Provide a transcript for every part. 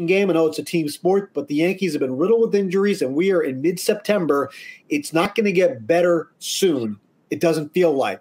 game. I know it's a team sport, but the Yankees have been riddled with injuries, and we are in mid September. It's not going to get better soon. It doesn't feel like.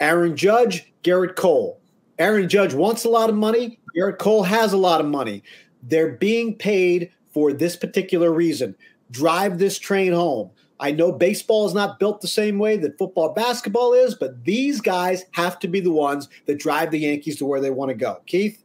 Aaron Judge, Gerrit Cole. Aaron Judge wants a lot of money. Gerrit Cole has a lot of money. They're being paid for this particular reason. Drive this train home. I know baseball is not built the same way that football basketball is, but these guys have to be the ones that drive the Yankees to where they want to go. Keith?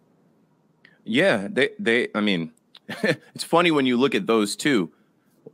Yeah, they they I mean, it's funny when you look at those two.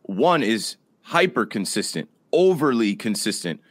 One is hyper consistent, overly consistent,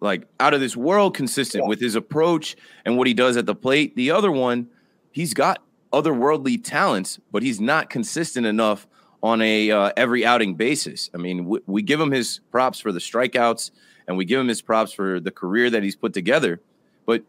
like out of this world consistent yeah. with his approach and what he does at the plate. The other one, he's got otherworldly talents, but he's not consistent enough on a uh, every outing basis. I mean, we, we give him his props for the strikeouts and we give him his props for the career that he's put together, but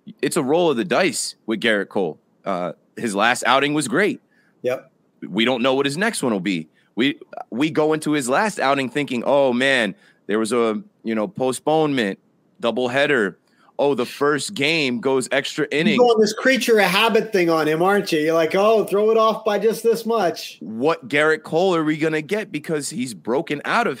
it's a roll of the dice with Gerrit Cole. Uh, his last outing was great. Yep. We don't know what his next one will be. We we go into his last outing thinking, oh man, there was a you know postponement, double header. Oh, the first game goes extra innings. You're this creature a habit thing on him, aren't you? You're like, oh, throw it off by just this much. What Gerrit Cole are we gonna get because he's broken out of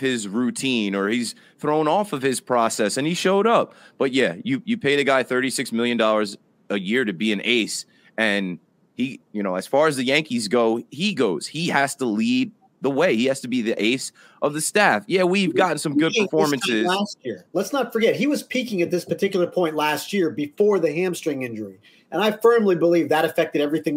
his routine or he's thrown off of his process and he showed up. But yeah, you you paid a guy thirty six million dollars a year to be an ace, and he, you know, as far as the Yankees go, he goes. He has to lead the way. He has to be the ace of the staff. Yeah, we've gotten some good performances last year. Let's not forget he was peaking at this particular point last year before the hamstring injury. And I firmly believe that affected everything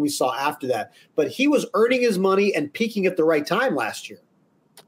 we saw after that. But he was earning his money and peaking at the right time last year.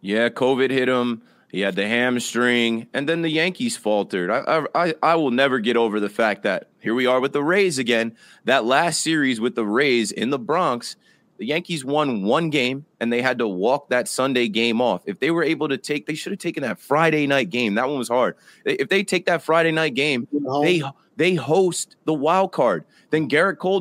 Yeah, COVID hit him. He had the hamstring, and then the Yankees faltered. I, I, I will never get over the fact that here we are with the Rays again. That last series with the Rays in the Bronx, the Yankees won one game, and they had to walk that Sunday game off. If they were able to take, they should have taken that Friday night game. That one was hard. If they take that Friday night game, they they host the wild card. Then Gerrit Cole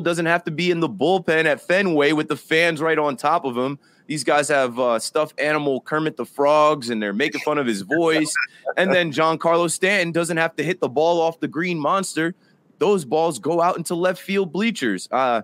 doesn't have to be in the bullpen at Fenway with the fans right on top of him these guys have uh, stuffed animal Kermit the Frogs, and they're making fun of his voice. and then Giancarlo Stanton doesn't have to hit the ball off the green monster. Those balls go out into left field bleachers. Uh,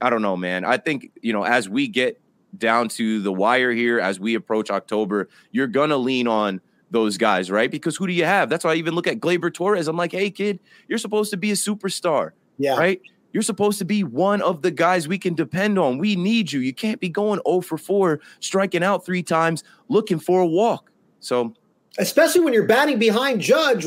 I don't know, man. I think you know as we get down to the wire here, as we approach October, you're gonna lean on those guys, right? Because who do you have? That's why I even look at Gleyber Torres. I'm like, hey, kid, you're supposed to be a superstar. Yeah. Right. You're supposed to be one of the guys we can depend on. We need you. You can't be going 0 for 4, striking out three times, looking for a walk. So, especially when you're batting behind Judge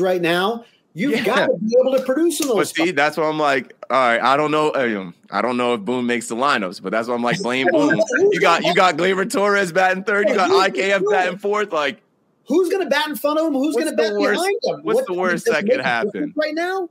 right now, you've yeah. got to be able to produce in those. But see, that's why I'm like, all right, I don't know. Um, I don't know if Boone makes the lineups, but that's why I'm like, blame Boone. You got you got Gleyber Torres batting third. You got IKF batting fourth. Like, who's going to bat in front of him? Who's going to bat worst, behind him? What's what, the worst that could happen right now?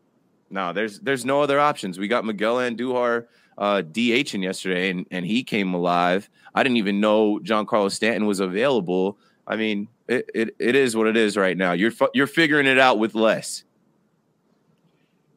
No, there's there's no other options. We got Miguel Andujar uh, DHing yesterday, and and he came alive. I didn't even know Giancarlo Stanton was available. I mean, it, it, it is what it is right now. You're you're figuring it out with less.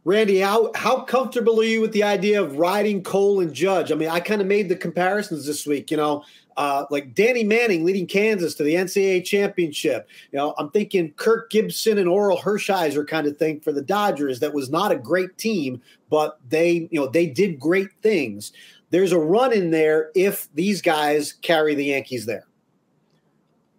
Randy, how how comfortable are you with the idea of riding Cole and Judge? I mean, I kind of made the comparisons this week. You know, uh, like Danny Manning leading Kansas to the NCAA championship. You know, I'm thinking Kirk Gibson and Orel Hershiser kind of thing for the Dodgers. That was not a great team, but they, you know, they did great things. There's a run in there if these guys carry the Yankees there.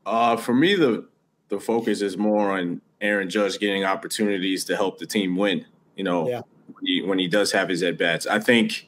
Uh, for me, the the focus is more on Aaron Judge getting opportunities to help the team win. You know, yeah. when, he, when he does have his at bats, I think.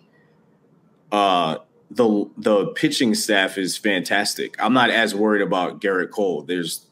Uh, the the pitching staff is fantastic. I'm not as worried about Gerrit Cole. There's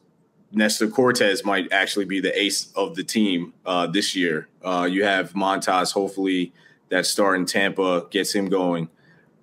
Nestor Cortes might actually be the ace of the team uh, this year. Uh, you have Montas, hopefully that start in Tampa gets him going.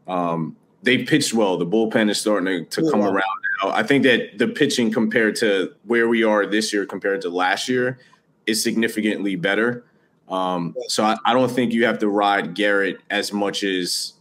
Um, they pitched well. The bullpen is starting to, to come around now. I think that the pitching compared to where we are this year compared to last year is significantly better. Um, so I, I don't think you have to ride Gerrit as much as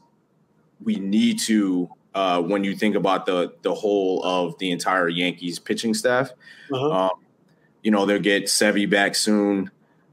we need to uh, when you think about the the whole of the entire Yankees pitching staff. Uh-huh. Um, you know they'll get Sevy back soon.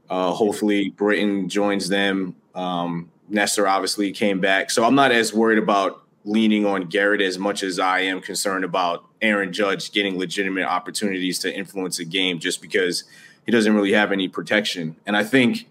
Uh, hopefully, Britton joins them. Um, Nestor obviously came back, so I'm not as worried about leaning on Gerrit as much as I am concerned about Aaron Judge getting legitimate opportunities to influence a game just because he doesn't really have any protection. And I think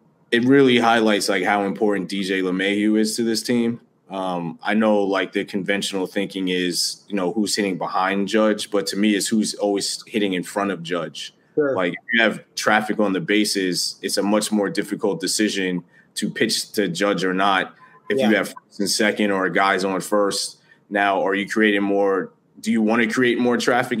it really highlights like how important DJ LeMahieu is to this team. Um, I know like the conventional thinking is, you know, who's hitting behind Judge, but to me, it's who's always hitting in front of Judge. Sure. Like if you have traffic on the bases, it's a much more difficult decision to pitch to Judge or not. If yeah. you have first and second or guys on first, now are you creating more? Do you want to create more traffic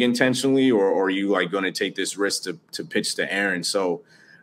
intentionally, or, or are you like going to take this risk to to pitch to Aaron? So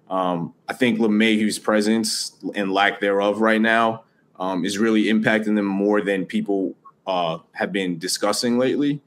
um, I think LeMahieu's presence and lack thereof right now um, is really impacting them more than people uh, have been discussing lately.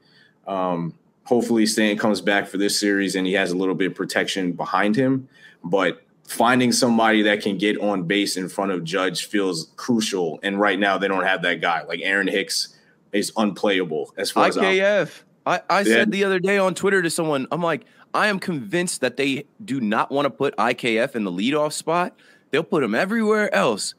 Um, hopefully, Stan comes back for this series and he has a little bit of protection behind him. But finding somebody that can get on base in front of Judge feels crucial. And right now, they don't have that guy. Like Aaron Hicks is unplayable as far IKF. as I, I yeah. said the other day on Twitter to someone, I'm like, I am convinced that they do not want to put IKF in the leadoff spot. They'll put him everywhere else.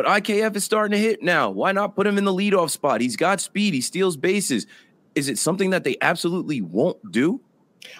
But IKF is starting to hit now. Why not put him in the leadoff spot? He's got speed. He steals bases. Is it something that they absolutely won't do?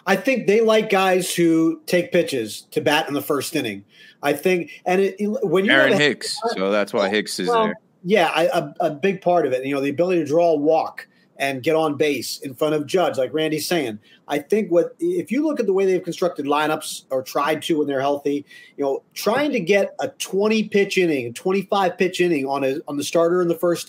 I think they like guys who take pitches to bat in the first inning. I think, and it, when you're Aaron Hicks, so that's why Hicks is well, there. Yeah, a, a, big part of it. You know, the ability to draw a walk and get on base in front of Judge, like Randy's saying. I think what if you look at the way they've constructed lineups or tried to when they're healthy, you know, trying to get a 20 pitch inning, a 25 pitch inning on a on the starter in the first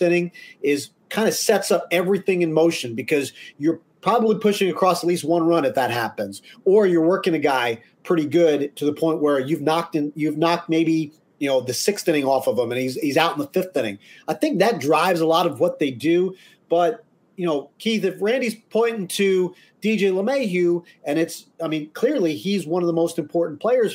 inning is kind of sets up everything in motion because you're probably pushing across at least one run if that happens, or you're working a guy pretty good to the point where you've knocked in, you've knocked maybe you know the sixth inning off of him, and he's he's out in the fifth inning. I think that drives a lot of what they do, but you know, Keith, if Randy's pointing to DJ LeMahieu, and it's, I mean, clearly he's one of the most important players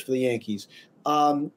for the Yankees. Um,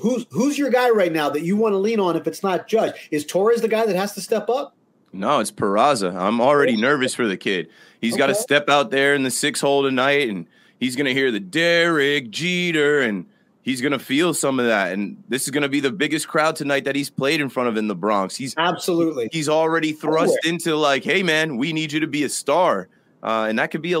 who's who's your guy right now that you want to lean on if it's not Judge? Is Torres the guy that has to step up? No, it's Peraza. I'm already nervous for the kid. He's okay. got to step out there in the six hole tonight, and he's going to hear the Derek Jeter and he's going to feel some of that. And this is going to be the biggest crowd tonight that he's played in front of in the Bronx. He's absolutely, he's already thrust into like, hey, man, we need you to be a star. Uh, and that could be a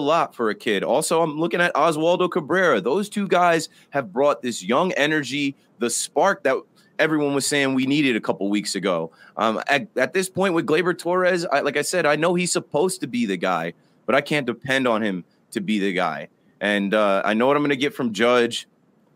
lot for a kid. Also, I'm looking at Oswaldo Cabrera. Those two guys have brought this young energy, the spark that everyone was saying we needed a couple weeks ago. Um, at, at, this point with Gleyber Torres, I, like I said, I know he's supposed to be the guy, but I can't depend on him to be the guy. And uh, I know what I'm going to get from Judge.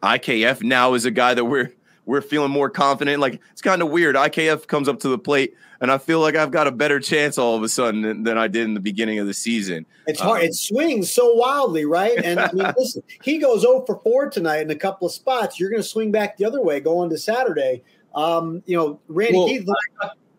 IKF now is a guy that we're we're feeling more confident. Like it's kind of weird. IKF comes up to the plate, and I feel like I've got a better chance all of a sudden than, than I did in the beginning of the season. It's hard. Um, it swings so wildly, right? And I mean, listen, he goes 0 for 4 tonight in a couple of spots. You're going to swing back the other way going to Saturday. Um, you know, Randy well, Keith,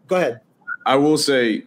go ahead. I will say,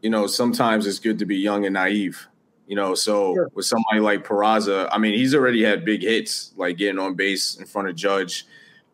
you know, sometimes it's good to be young and naive. You know, so sure. with somebody like Peraza, I mean, he's already had big hits, like getting on base in front of Judge,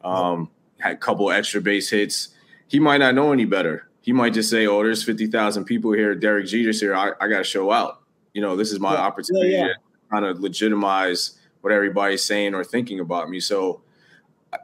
um, had a couple extra base hits. He might not know any better. He might just say, "Oh, there's fifty thousand people here. Derek Jeter's here. I, I got to show out. You know, this is my yeah. opportunity yeah, yeah. to kind of legitimize what everybody's saying or thinking about me." So,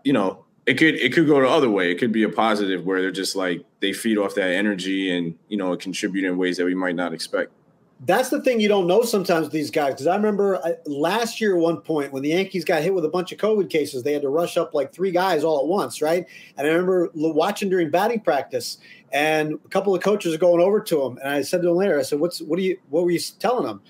you know, it could it could go the other way. It could be a positive where they're just like they feed off that energy and you know contribute in ways that we might not expect. That's the thing you don't know sometimes with these guys. Because I remember uh, last year at one point when the Yankees got hit with a bunch of COVID cases, they had to rush up like three guys all at once, right? And I remember watching during batting practice, and a couple of coaches are going over to him, and I said to him later, I said, "What's what are you? What were you telling them?"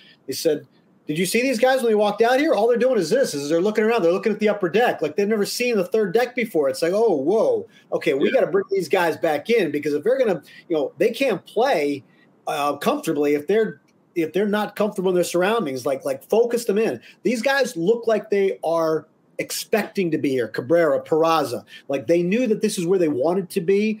He said, "Did you see these guys when they walked out here? All they're doing is this: is they're looking around, they're looking at the upper deck, like they've never seen the third deck before. It's like, oh, whoa, okay, we got to bring these guys back in because if they're gonna, you know, they can't play." Uh, comfortably if they're if they're not comfortable in their surroundings, like like focus them in. These guys look like they are expecting to be here. Cabrera, Peraza, like they knew that this is where they wanted to be,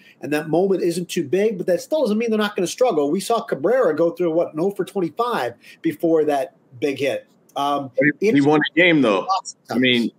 and that moment isn't too big. But that still doesn't mean they're not going to struggle. We saw Cabrera go through what no for twenty five before that big hit. Um, he, he won a game though. I mean,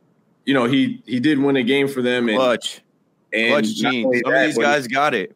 you know, he he did win a game for them. And, Clutch. And Clutch Some that, of these guys got it.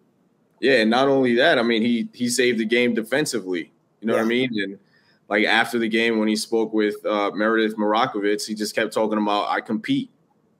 Yeah, and not only that, I mean, he he saved the game defensively. You know yeah. what I mean? And like after the game, when he spoke with uh, Meredith Marakovits, he just kept talking about I compete.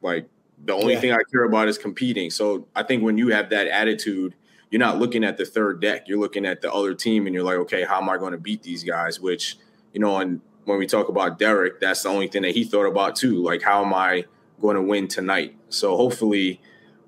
Like the only yeah. thing I care about is competing. So I think when you have that attitude, you're not looking at the third deck. You're looking at the other team, and you're like, okay, how am I going to beat these guys? Which you know, and when we talk about Derek, that's the only thing that he thought about too. Like, how am I going to win tonight? So hopefully,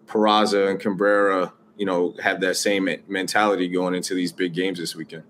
Peraza and Cabrera you know, have that same mentality going into these big games this weekend.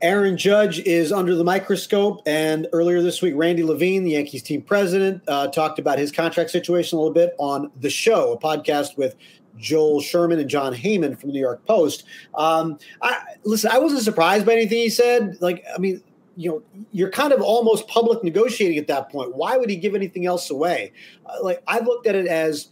Aaron Judge is under the microscope, and earlier this week, Randy Levine, the Yankees team president, uh, talked about his contract situation a little bit on the show, a podcast with Joel Sherman and Jon Heyman from the New York Post. Um, I, listen, I wasn't surprised by anything he said. Like, I mean, you know, you're kind of almost public negotiating at that point. Why would he give anything else away? Uh, like, I looked at it as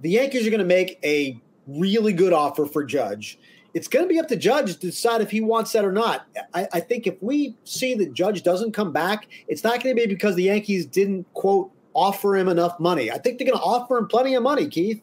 the Yankees are going to make a really good offer for Judge it's going to be up to Judge to decide if he wants that or not. I, I, think if we see that Judge doesn't come back, it's not going to be because the Yankees didn't quote offer him enough money. I think they're going to offer him plenty of money, Keith.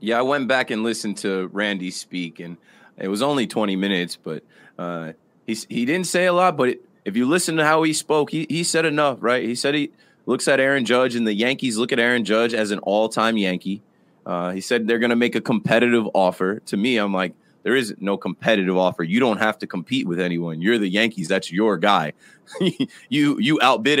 Yeah, I went back and listened to Randy speak, and it was only 20 minutes, but uh, he he didn't say a lot. But it, if you listen to how he spoke, he he said enough, right? He said he looks at Aaron Judge, and the Yankees look at Aaron Judge as an all time Yankee. Uh, he said they're going to make a competitive offer. To me, I'm like, there is no competitive offer. You don't have to compete with anyone. You're the Yankees. That's your guy. you you outbid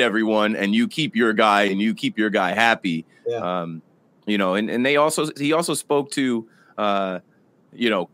everyone, and you keep your guy, and you keep your guy happy. Yeah. Um, you know, and and they also he also spoke to, uh, you know,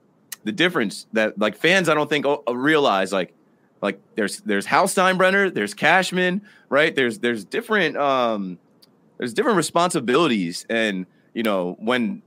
the difference that like fans I don't think uh, realize like like there's there's Hal Steinbrenner, there's Cashman, right? There's there's different um there's different responsibilities and you know, when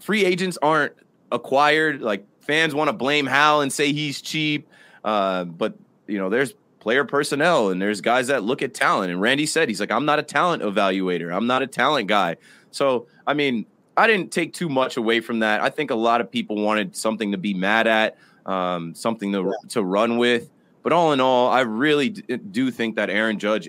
free agents aren't acquired, like fans want to blame Hal and say he's cheap. Uh, but you know, there's player personnel and there's guys that look at talent. And Randy said he's like, I'm not a talent evaluator. I'm not a talent guy. So I mean, I didn't take too much away from that. I think a lot of people wanted something to be mad at, um, something to yeah. to run with. But all in all, I really do think that Aaron Judge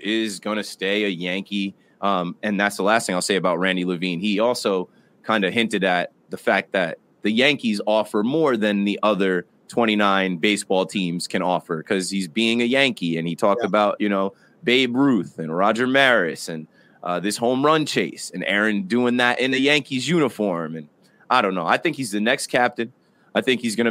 is going to stay a Yankee. Um, and that's the last thing I'll say about Randy Levine. He also kind of hinted at the fact that the Yankees offer more than the other 29 baseball teams can offer because he's being a Yankee. And he talked yeah. about, you know, Babe Ruth and Roger Maris and uh, this home run chase and Aaron doing that in the Yankees uniform. And I don't know. I think he's the next captain. I think he's going to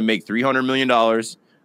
make $300 million.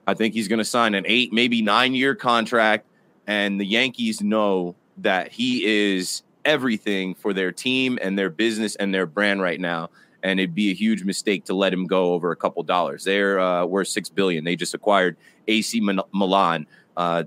I think he's going to sign an eight, maybe nine year contract. And the Yankees know that he is everything for their team and their business and their brand right now. And it'd be a huge mistake to let him go over a couple dollars. They're uh, worth six billion. They just acquired AC Milan. Uh,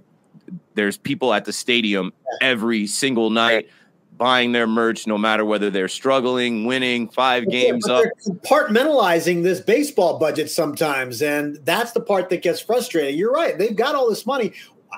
there's people at the stadium every single night buying their merch, no matter whether they're struggling, winning, five games up. Compartmentalizing this baseball budget sometimes, and that's the part that gets frustrating. You're right; they've got all this money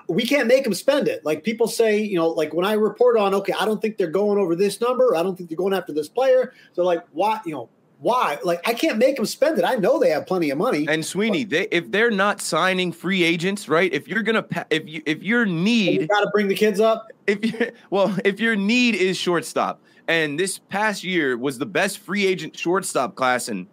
we can't make them spend it. Like people say, you know, like when I report on, okay, I don't think they're going over this number. I don't think they're going after this player. They're like, why, you know, why? Like I can't make them spend it. I know they have plenty of money. And Sweeny, they if they're not signing free agents, right? If you're gonna, if you if your need, you got to bring the kids up. If you well, if your need is shortstop, and this past year was the best free agent shortstop class in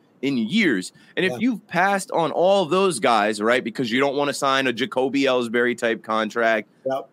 in years. And if you've passed on all those guys, right, because you don't want to sign a Jacoby Ellsbury type contract, yep.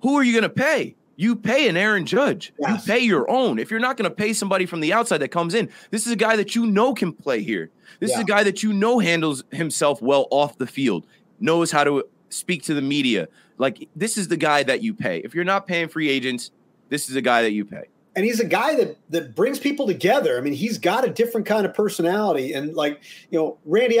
who are you going to pay? You pay an Aaron Judge. Yes. You pay your own. If you're not going to pay somebody from the outside that comes in, this is a guy that you know can play here. This yeah. is a guy that you know handles himself well off the field, knows how to speak to the media. Like this is the guy that you pay. If you're not paying free agents, this is a guy that you pay and he's a guy that that brings people together. I mean, he's got a different kind of personality, and like you know, Randy,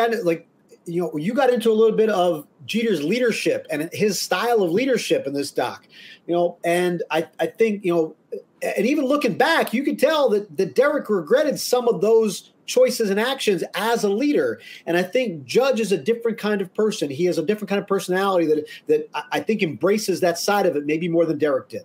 I like you know, you got into a little bit of Jeter's leadership and his style of leadership in this doc, you know, and I I think you know, and even looking back, you could tell that that Derek regretted some of those choices and actions as a leader. And I think Judge is a different kind of person. He has a different kind of personality that that I think embraces that side of it maybe more than Derek did.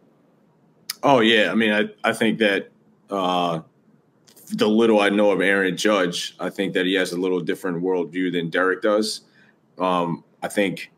Oh yeah, I mean, I I think that uh, the little I know of Aaron Judge, I think that he has a little different worldview than Derek does. Um, I think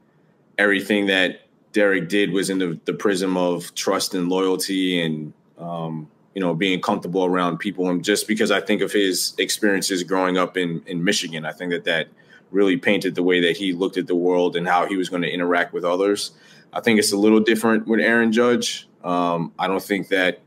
everything that Derek did was in the, the prism of trust and loyalty and um, you know being comfortable around people. And just because I think of his experiences growing up in in Michigan, I think that that really painted the way that he looked at the world and how he was going to interact with others. I think it's a little different with Aaron Judge. Um, I don't think that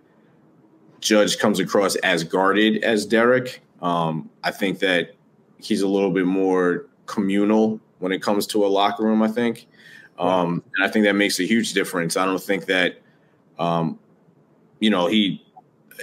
Judge comes across as guarded as Derek. Um, I think that he's a little bit more communal when it comes to a locker room. I think, um, and I think that makes a huge difference. I don't think that, um, you know, he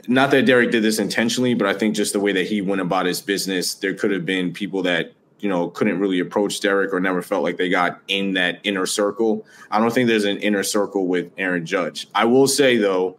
not that Derek did this intentionally, but I think just the way that he went about his business, there could have been people that you know couldn't really approach Derek or never felt like they got in that inner circle. I don't think there's an inner circle with Aaron Judge. I will say though,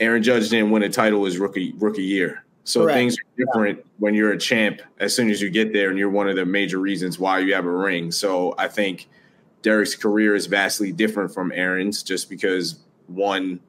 Aaron Judge didn't win a title his rookie rookie year. So Correct. things are different yeah. when you're a champ as soon as you get there, and you're one of the major reasons why you have a ring. So I think Derek's career is vastly different from Aaron's, just because one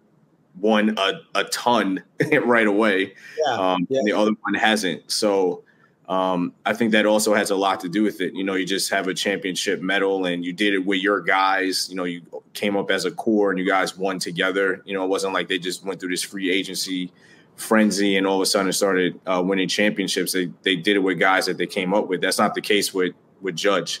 won a, a ton right away, yeah. Um, yeah. and the other one hasn't. So um, I think that also has a lot to do with it. You know, you just have a championship medal, and you did it with your guys. You know, you came up as a core, and you guys won together. You know, it wasn't like they just went through this free agency frenzy and all of a sudden started uh, winning championships. They they did it with guys that they came up with. That's not the case with with Judge.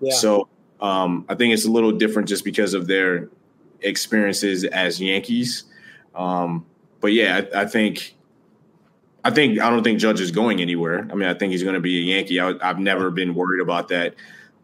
Yeah. So um, I think it's a little different just because of their experiences as Yankees. Um, but yeah, I, I, think I think I don't think Judge is going anywhere. I mean, I think he's going to be a Yankee. I, I've never been worried about that.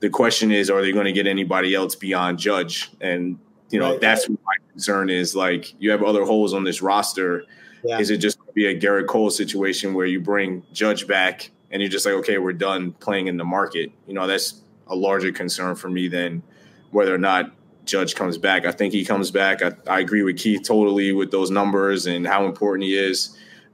The question is, are they going to get anybody else beyond Judge? And you know, right, that's right. my concern is. Like, you have other holes on this roster yeah. Is it just be a Gerrit Cole situation where you bring Judge back and you're just like, okay, we're done playing in the market? You know, that's a larger concern for me than whether or not Judge comes back. I think he comes back. I, I agree with Keith totally with those numbers and how important he is.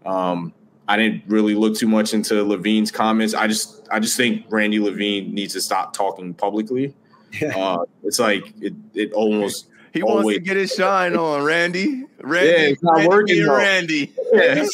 Um, I didn't really look too much into Levine's comments. I just I just think Randy Levine needs to stop talking publicly. Yeah. Uh, it's like it, it almost he wants to get his shine on, Randy. Randy, yeah, it's not Randy working. Randy. Yeah.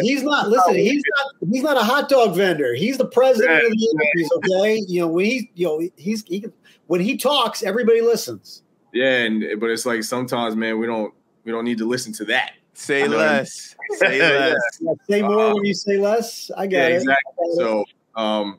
he's not. Listen, he's not. He's not a hot dog vendor. He's the president yeah, of the Yankees. Okay, you know when he, you know, he's he when he talks, everybody listens. Yeah, and but it's like sometimes, man, we don't we don't need to listen to that. Say less. Say less. Yeah, say more um, when you say less. I get yeah, it. Exactly. So, um,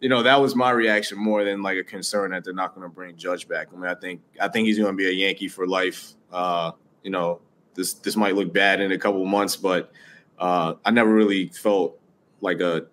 you know, that was my reaction more than like a concern that they're not going to bring Judge back. I mean, I think I think he's going to be a Yankee for life. Uh, you know, this this might look bad in a couple months, but uh, I never really felt like a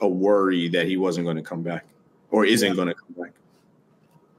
a worry that he wasn't going to come back or isn't yeah. going to come back.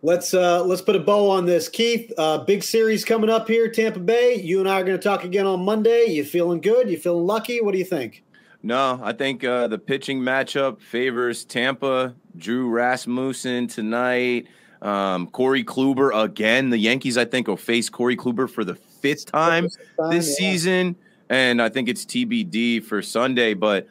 Let's uh, let's put a bow on this, Keith. Uh, big series coming up here, Tampa Bay. You and I are going to talk again on Monday. You feeling good? You feeling lucky? What do you think? No, I think uh, the pitching matchup favors Tampa. Drew Rasmussen tonight. Um, Corey Kluber again. The Yankees, I think, will face Corey Kluber for the fifth time, this yeah. season. And I think it's TBD for Sunday. But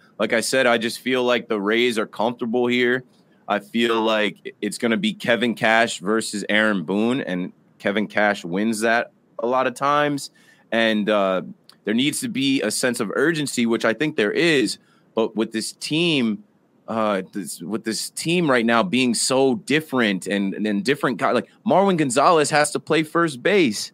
like I said, I just feel like the Rays are comfortable here. I feel like it's going to be Kevin Cash versus Aaron Boone, and Kevin Cash wins that a lot of times. And uh, there needs to be a sense of urgency, which I think there is. But with this team, uh, this, with this team right now being so different and and different, like Marwin Gonzalez has to play first base.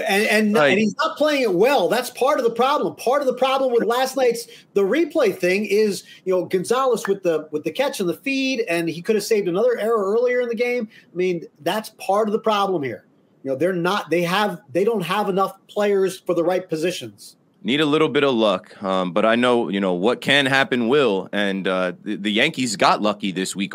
And and, like, and, he's not playing it well. That's part of the problem. Part of the problem with last night's the replay thing is you know Gonzalez with the with the catch and the feed, and he could have saved another error earlier in the game. I mean, that's part of the problem here. You know, they're not. They have. They don't have enough players for the right positions need a little bit of luck. Um, but I know, you know, what can happen will. And uh, the, the, Yankees got lucky this week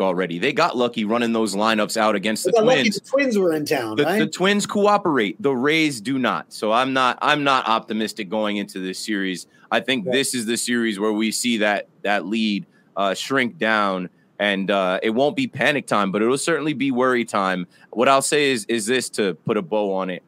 already. They got lucky running those lineups out against the Twins. the Twins were in town, the, right? the Twins cooperate. The Rays do not. So I'm not. I'm not optimistic going into this series. I think yeah. this is the series where we see that that lead uh, shrink down. And uh, it won't be panic time, but it'll certainly be worry time. What I'll say is, is this to put a bow on it.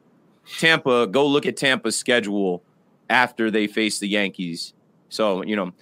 Tampa, go look at Tampa's schedule after they face the Yankees. So, you know,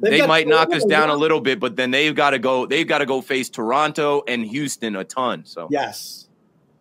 They've they might knock us down a little bit, but then they've got to go. They've got to go face Toronto and Houston a ton. So yes,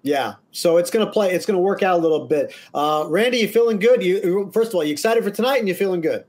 yeah. So it's gonna play. It's gonna work out a little bit. Uh, Randy, you feeling good? You first of all, you excited for tonight, and you feeling good?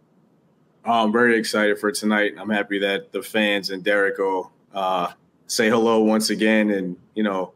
I'm very excited for tonight. I'm happy that the fans and Derek will uh, say hello once again, and you know,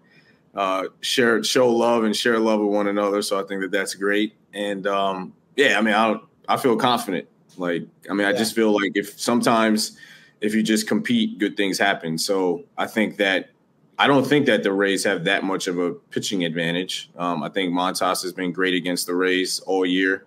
uh, share show love and share love with one another. So I think that that's great. And um, yeah, I mean, I I feel confident. Like, I mean, I just feel like if sometimes if you just compete, good things happen. So I think that I don't think that the Rays have that much of a pitching advantage. Um, I think Montas has been great against the Rays all year.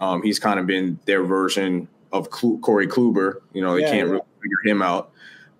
Um, he's kind of been their version of Cl- Corey Kluber. You know, they yeah, can't yeah. really figure him out.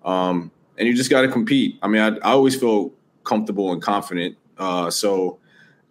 Um, and you just got to compete. I mean, I, I, always feel comfortable and confident. Uh, so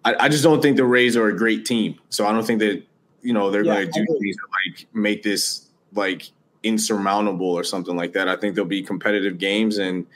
I, I, just don't think the Rays are a great team. So I don't think that you know they're yeah, going to do things to like make this like insurmountable or something like that. I think there'll be competitive games, and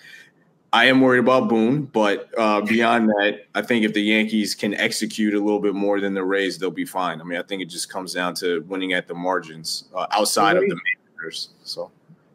I am worried about Boone. But uh, beyond that, I think if the Yankees can execute a little bit more than the Rays, they'll be fine. I mean, I think it just comes down to winning at the margins uh, outside the of the majors. So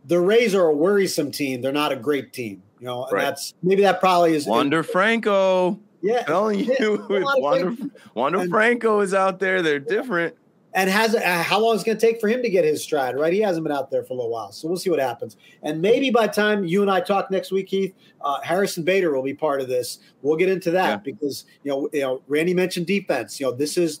the Rays are a worrisome team. They're not a great team. You know, and right. that's maybe that probably is Wander Franco. Yeah, telling you, Wander, Wander Franco is out there. They're different and has uh, how long is it going to take for him to get his stride right? He hasn't been out there for a little while so we'll see what happens. And maybe by the time you and i talk next week keith uh, harrison bader will be part of this. We'll get into that yeah. because you know you know randy mentioned defense. You know this is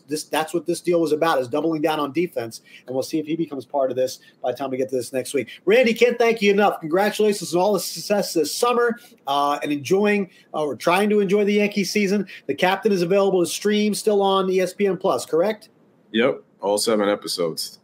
this that's what this deal was about is doubling down on defense. And we'll see if he becomes part of this by the time we get to this next week. Randy can't thank you enough. Congratulations on all the success this summer uh, and enjoying uh, or trying to enjoy the yankee season. The captain is available to stream still on espn plus correct? Yep all seven episodes.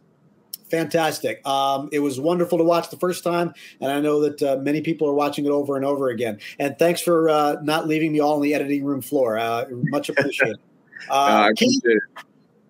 Fantastic. Um, it was wonderful to watch the first time, and I know that uh, many people are watching it over and over again. And thanks for uh, not leaving me all on the editing room floor. Uh, much appreciated. Uh, Keith,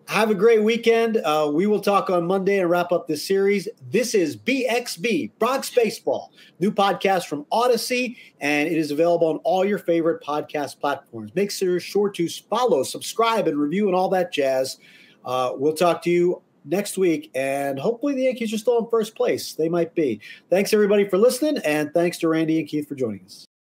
have a great weekend. Uh, we will talk on Monday and wrap up this series. This is BXB, Bronx Baseball, new podcast from Audacy, and it is available on all your favorite podcast platforms. Make sure, sure to follow, subscribe, and review and all that jazz. Uh, we'll talk to you next week, and hopefully the Yankees are still in first place. They might be. Thanks everybody for listening, and thanks to Randy and Keith for joining us.